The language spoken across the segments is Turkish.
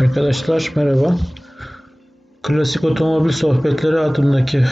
Arkadaşlar merhaba. Klasik Otomobil Sohbetleri adındaki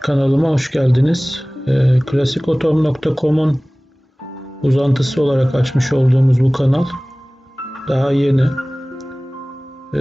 kanalıma hoş geldiniz. Ee, Klasikotom.com'un uzantısı olarak açmış olduğumuz bu kanal daha yeni. Ee,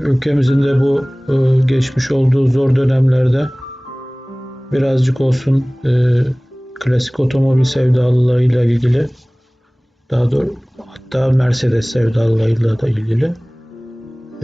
ülkemizin de bu e, geçmiş olduğu zor dönemlerde birazcık olsun e, klasik otomobil sevdalılarıyla ilgili daha doğrusu hatta Mercedes sevdalılarıyla da ilgili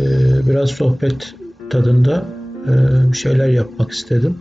e, biraz sohbet tadında e, bir şeyler yapmak istedim.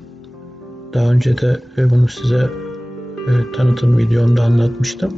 Daha önce de e, bunu size e, tanıtım videomda anlatmıştım.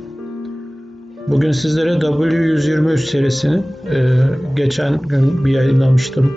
Bugün sizlere W123 serisinin geçen gün bir yayınlamıştım.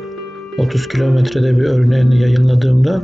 30 kilometrede bir örneğini yayınladığımda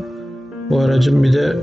bu aracın bir de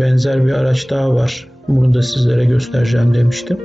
benzer bir araç daha var. Bunu da sizlere göstereceğim demiştim.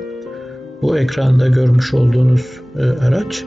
Bu ekranda görmüş olduğunuz e, araç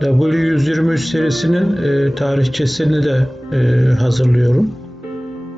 W123 serisinin e, tarihçesini de e, hazırlıyorum.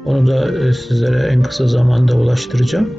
Onu da e, sizlere en kısa zamanda ulaştıracağım.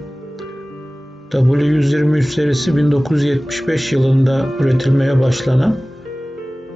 W123 serisi 1975 yılında üretilmeye başlanan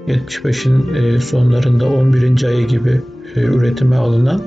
75'in e, sonlarında 11. ayı gibi üretime alınan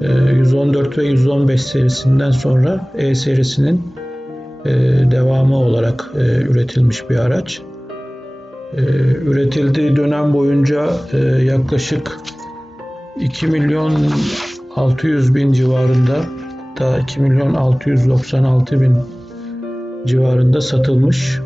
e, 114 ve 115 serisinden sonra E serisinin devamı olarak üretilmiş bir araç. E, üretildiği dönem boyunca e, yaklaşık 2 milyon 600 bin civarında da 2 milyon 696 bin civarında satılmış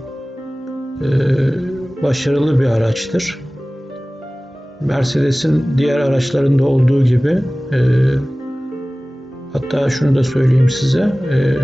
e, başarılı bir araçtır. Mercedes'in diğer araçlarında olduğu gibi e, hatta şunu da söyleyeyim size e,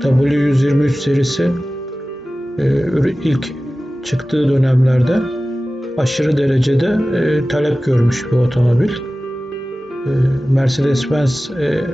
W123 serisi e, ilk çıktığı dönemlerde aşırı derecede e, talep görmüş bir otomobil. E, Mercedes-Benz e,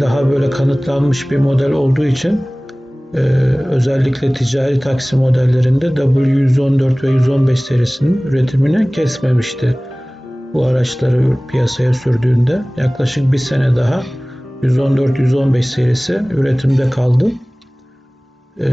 daha böyle kanıtlanmış bir model olduğu için e, özellikle ticari taksi modellerinde W114 ve 115 serisinin üretimini kesmemişti. Bu araçları piyasaya sürdüğünde yaklaşık bir sene daha 114-115 serisi üretimde kaldı. E,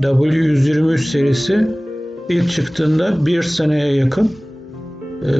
W123 serisi ilk çıktığında bir seneye yakın e,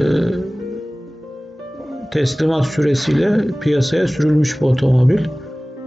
teslimat süresiyle piyasaya sürülmüş bir otomobil.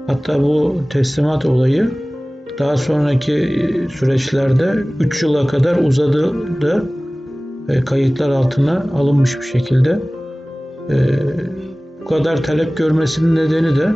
Hatta bu teslimat olayı daha sonraki süreçlerde 3 yıla kadar uzadığı da e, kayıtlar altına alınmış bir şekilde. E, bu kadar talep görmesinin nedeni de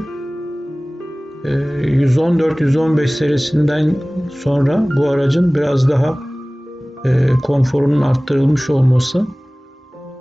114-115 serisinden sonra bu aracın biraz daha konforunun arttırılmış olması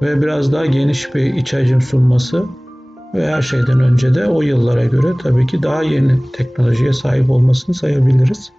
ve biraz daha geniş bir iç hacim sunması ve her şeyden önce de o yıllara göre tabii ki daha yeni teknolojiye sahip olmasını sayabiliriz.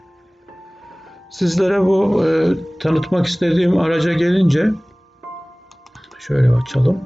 Sizlere bu e, tanıtmak istediğim araca gelince şöyle açalım.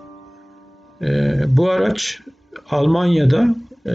E, bu araç Almanya'da e,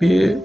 bir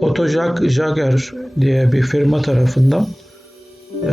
Otojag Jager diye bir firma tarafından e,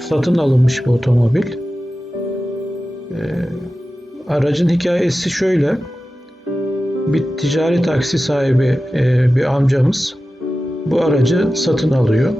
satın alınmış bir otomobil. E, aracın hikayesi şöyle. Bir ticari taksi sahibi e, bir amcamız bu aracı satın alıyor.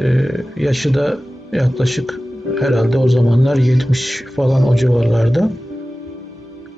E, yaşı da yaklaşık herhalde o zamanlar 70 falan o civarlarda.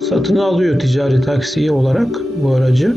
Satın alıyor ticari taksiyi olarak bu aracı.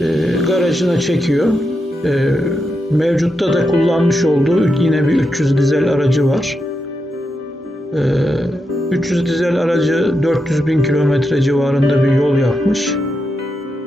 E, garajına çekiyor. E, mevcutta da kullanmış olduğu yine bir 300 dizel aracı var. E, 300 dizel aracı 400 bin kilometre civarında bir yol yapmış.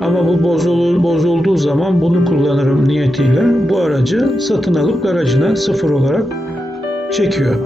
Ama bu bozulur, bozulduğu zaman bunu kullanırım niyetiyle bu aracı satın alıp garajına sıfır olarak çekiyor.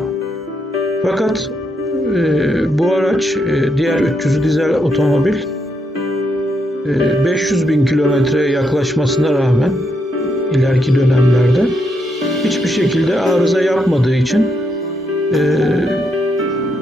Fakat e, bu araç e, diğer 300 dizel otomobil e, 500 bin kilometreye yaklaşmasına rağmen ileriki dönemlerde hiçbir şekilde arıza yapmadığı için e,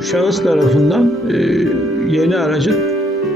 şahıs tarafından e, yeni aracı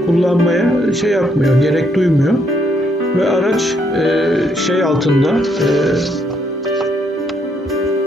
kullanmaya şey yapmıyor, gerek duymuyor. Ve araç e, şey altında e,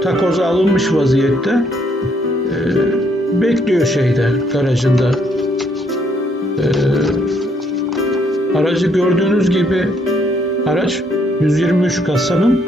takoza alınmış vaziyette e, bekliyor şeyde garajında. E, aracı gördüğünüz gibi araç 123 kasanın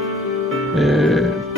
e,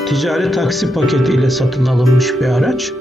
ticari taksi paketiyle satın alınmış bir araç.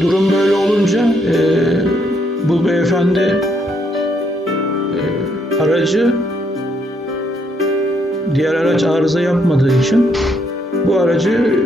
Durum böyle olunca e, bu beyefendi e, aracı diğer araç arıza yapmadığı için bu aracı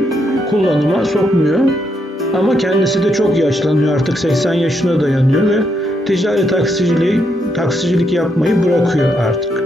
kullanıma sokmuyor. Ama kendisi de çok yaşlanıyor artık 80 yaşına dayanıyor ve ticari taksiciliği taksicilik yapmayı bırakıyor artık.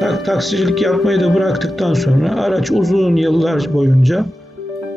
Tak, taksicilik yapmayı da bıraktıktan sonra araç uzun yıllar boyunca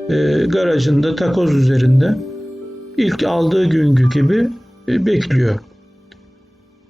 e, garajında takoz üzerinde ilk aldığı günkü gibi e, bekliyor.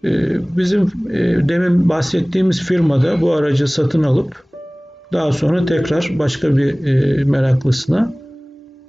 E, bizim e, demin bahsettiğimiz firmada bu aracı satın alıp daha sonra tekrar başka bir e, meraklısına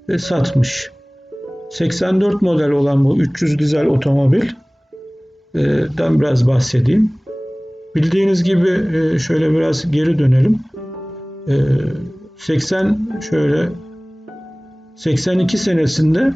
e, satmış. 84 model olan bu 300 dizel otomobil e, biraz bahsedeyim. Bildiğiniz gibi e, şöyle biraz geri dönelim. E, 80 şöyle 82 senesinde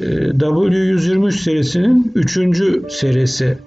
e, W123 serisinin 3. serisi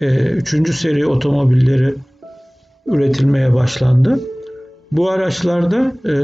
3. seri otomobilleri üretilmeye başlandı. Bu araçlarda e,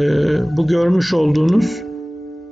bu görmüş olduğunuz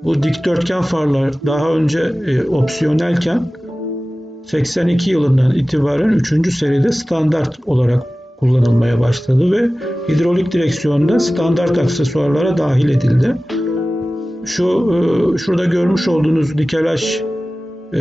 bu dikdörtgen farlar daha önce e, opsiyonelken 82 yılından itibaren 3. seride standart olarak kullanılmaya başladı ve hidrolik direksiyonda standart aksesuarlara dahil edildi. Şu e, şurada görmüş olduğunuz nikelaj e,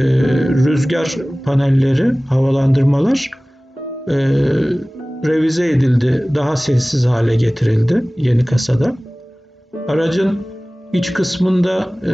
rüzgar panelleri, havalandırmalar e, revize edildi, daha sessiz hale getirildi yeni kasada. Aracın iç kısmında e,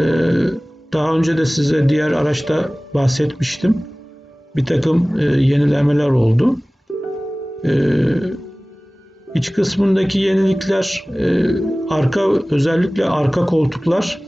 daha önce de size diğer araçta bahsetmiştim. Bir takım e, yenilemeler oldu. E, iç kısmındaki yenilikler e, arka özellikle arka koltuklar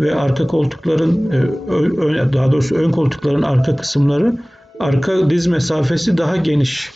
ve arka koltukların e, daha doğrusu ön koltukların arka kısımları arka diz mesafesi daha geniş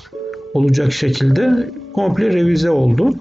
olacak şekilde komple revize oldu.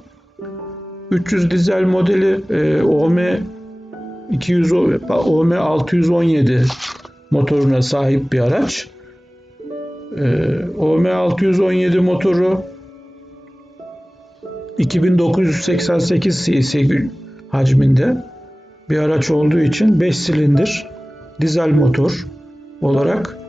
300 dizel modeli e, OM 200 OM 617 motoruna sahip bir araç. E, OM 617 motoru 2988 cc hacminde bir araç olduğu için 5 silindir dizel motor olarak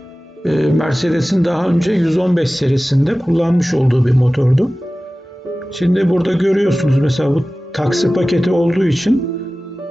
Mercedes'in daha önce 115 serisinde kullanmış olduğu bir motordu. Şimdi burada görüyorsunuz mesela bu taksi paketi olduğu için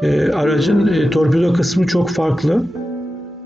e, aracın e, torpido kısmı çok farklı.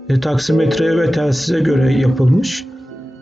E, taksimetreye ve telsize göre yapılmış.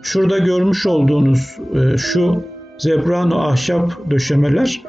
Şurada görmüş olduğunuz e, şu Zebrano ahşap döşemeler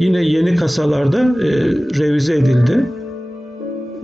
yine yeni kasalarda e, revize edildi.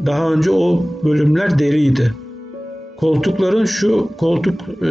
Daha önce o bölümler deriydi. Koltukların şu koltuk e,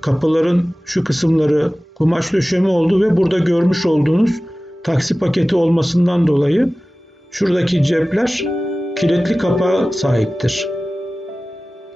kapıların şu kısımları kumaş döşeme oldu ve burada görmüş olduğunuz taksi paketi olmasından dolayı şuradaki cepler kilitli kapağa sahiptir.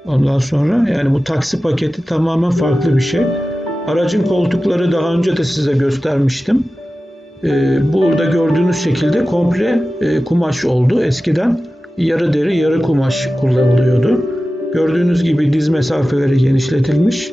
Ondan sonra yani bu taksi paketi tamamen farklı bir şey. Aracın koltukları daha önce de size göstermiştim. Ee, burada gördüğünüz şekilde komple e, kumaş oldu. Eskiden yarı deri yarı kumaş kullanılıyordu. Gördüğünüz gibi diz mesafeleri genişletilmiş.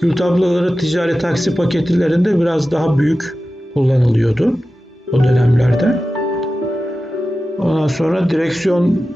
Kül tablaları ticari taksi paketlerinde biraz daha büyük kullanılıyordu o dönemlerde. Ondan sonra direksiyon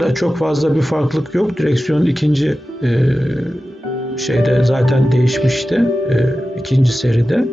da çok fazla bir farklılık yok. Direksiyon ikinci e, şeyde zaten değişmişti. E, ikinci seride.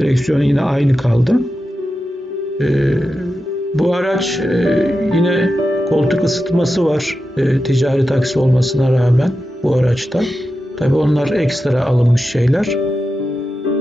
Direksiyon yine aynı kaldı. E, bu araç e, yine koltuk ısıtması var. E, ticari taksi olmasına rağmen bu araçta. Tabi onlar ekstra alınmış şeyler.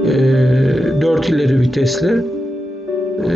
E, 4 ileri vitesli. E,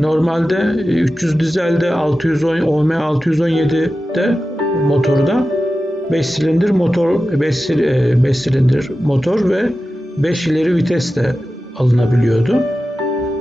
normalde 300 dizelde 610 OM 617'de motorda 5 silindir motor 5, 5 silindir motor ve 5 ileri vites de alınabiliyordu.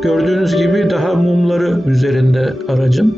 Gördüğünüz gibi daha mumları üzerinde aracın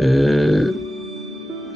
e,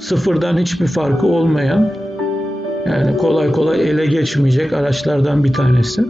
sıfırdan hiçbir farkı olmayan yani kolay kolay ele geçmeyecek araçlardan bir tanesi.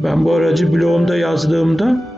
Ben bu aracı blogumda yazdığımda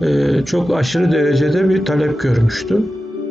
e, çok aşırı derecede bir talep görmüştü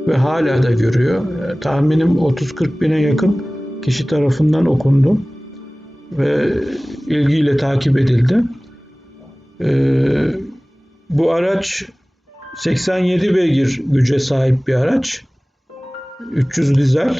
ve hala da görüyor. E, tahminim 30-40 bine yakın kişi tarafından okundu ve ilgiyle takip edildi. Ee, bu araç 87 beygir güce sahip bir araç. 300 dizel.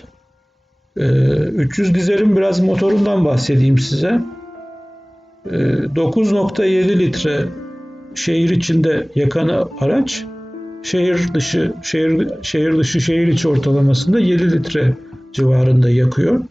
Ee, 300 dizelin biraz motorundan bahsedeyim size. Ee, 9.7 litre şehir içinde yakan araç şehir dışı şehir şehir dışı şehir içi ortalamasında 7 litre civarında yakıyor.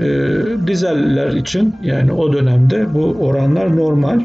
Ee, dizeller için yani o dönemde bu oranlar normal.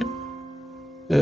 Ee,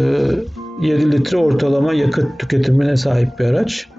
7 litre ortalama yakıt tüketimine sahip bir araç.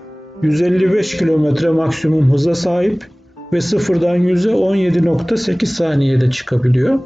155 kilometre maksimum hıza sahip ve sıfırdan 100'e 17.8 saniyede çıkabiliyor.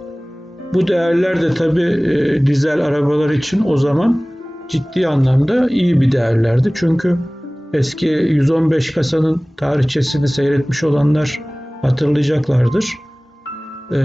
Bu değerler de tabi e, dizel arabalar için o zaman ciddi anlamda iyi bir değerlerdi. Çünkü eski 115 kasanın tarihçesini seyretmiş olanlar hatırlayacaklardır. Ee,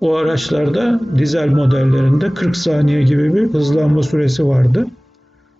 o araçlarda dizel modellerinde 40 saniye gibi bir hızlanma süresi vardı.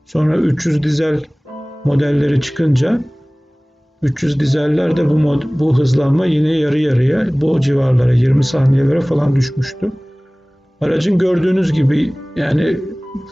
Sonra 300 dizel modelleri çıkınca 300 dizellerde bu mod, bu hızlanma yine yarı yarıya bu civarlara 20 saniyelere falan düşmüştü. Aracın gördüğünüz gibi yani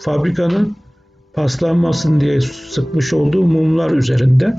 fabrikanın paslanmasın diye sıkmış olduğu mumlar üzerinde.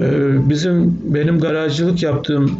Ee, bizim benim garajcılık yaptığım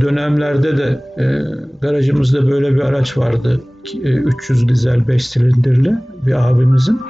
dönemlerde de e, garajımızda böyle bir araç vardı. 300 dizel 5 silindirli bir abimizin.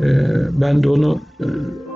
Ee, ben de onu e,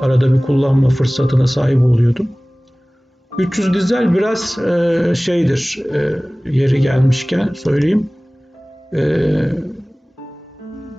arada bir kullanma fırsatına sahip oluyordum. 300 dizel biraz e, şeydir yeri gelmişken söyleyeyim.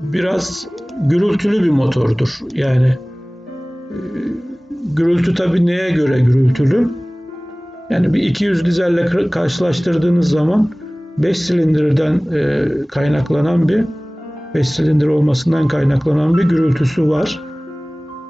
Biraz gürültülü bir motordur. Yani Gürültü tabi neye göre gürültülü? Yani bir 200 dizelle karşılaştırdığınız zaman 5 silindirden e, kaynaklanan bir 5 silindir olmasından kaynaklanan bir gürültüsü var.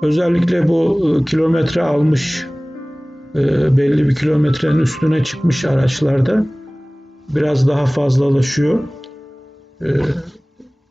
Özellikle bu e, kilometre almış e, belli bir kilometrenin üstüne çıkmış araçlarda biraz daha fazlalaşıyor.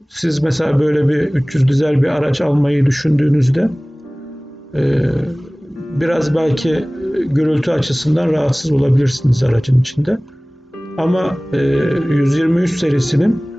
Siz mesela böyle bir 300 dizel bir araç almayı düşündüğünüzde biraz belki gürültü açısından rahatsız olabilirsiniz aracın içinde. Ama 123 serisinin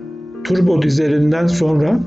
turbo dizelinden sonra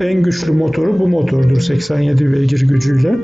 en güçlü motoru bu motordur 87 beygir gücüyle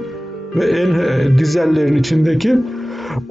ve en dizellerin içindeki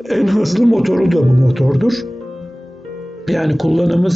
en hızlı motoru da bu motordur. Yani kullanımı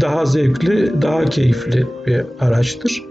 daha zevkli, daha keyifli bir araçtır.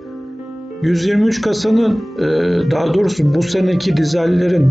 123 kasanın daha doğrusu bu seneki dizellerin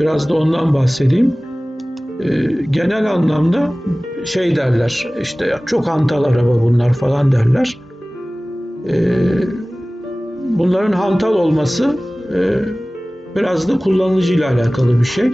biraz da ondan bahsedeyim. Genel anlamda şey derler, işte çok hantal araba bunlar falan derler. Ee, bunların hantal olması e, biraz da kullanıcıyla alakalı bir şey.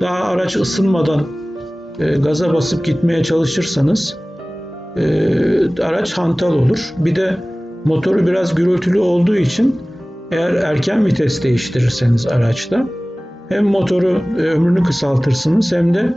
Daha araç ısınmadan e, gaza basıp gitmeye çalışırsanız e, araç hantal olur. Bir de motoru biraz gürültülü olduğu için eğer erken vites değiştirirseniz araçta hem motoru ömrünü kısaltırsınız hem de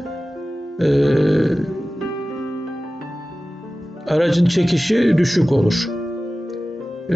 aracın çekişi düşük olur. E,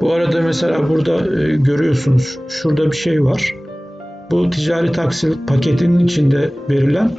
bu arada mesela burada e, görüyorsunuz şurada bir şey var. Bu ticari taksi paketinin içinde verilen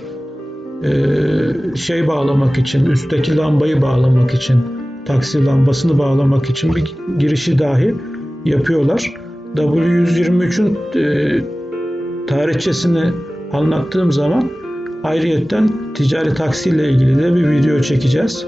e, şey bağlamak için, üstteki lambayı bağlamak için, taksi lambasını bağlamak için bir girişi dahi yapıyorlar. W123'ün e, tarihçesini anlattığım zaman ayrıyetten ticari taksi ile ilgili de bir video çekeceğiz.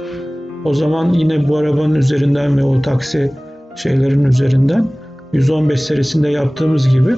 O zaman yine bu arabanın üzerinden ve o taksi şeylerin üzerinden 115 serisinde yaptığımız gibi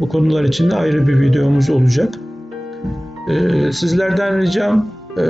bu konular için de ayrı bir videomuz olacak. Ee, sizlerden ricam e,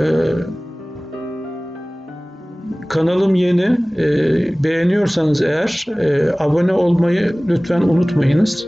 kanalım yeni. E, beğeniyorsanız eğer e, abone olmayı lütfen unutmayınız.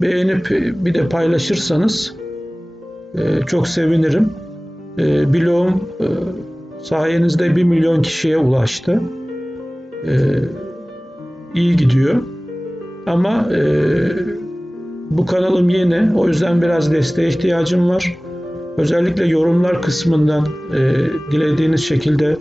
Beğenip bir de paylaşırsanız çok sevinirim. E, sayenizde 1 milyon kişiye ulaştı. İyi gidiyor. Ama bu kanalım yeni. O yüzden biraz desteğe ihtiyacım var. Özellikle yorumlar kısmından dilediğiniz şekilde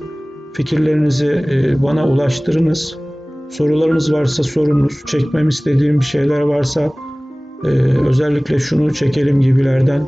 fikirlerinizi bana ulaştırınız. Sorularınız varsa sorunuz, çekmem istediğim bir şeyler varsa ee, özellikle şunu çekelim gibilerden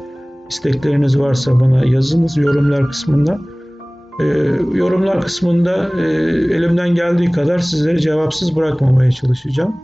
istekleriniz varsa bana yazınız yorumlar kısmında. E, yorumlar kısmında e, elimden geldiği kadar sizleri cevapsız bırakmamaya çalışacağım.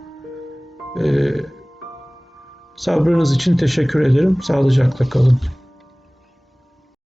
E, sabrınız için teşekkür ederim. Sağlıcakla kalın.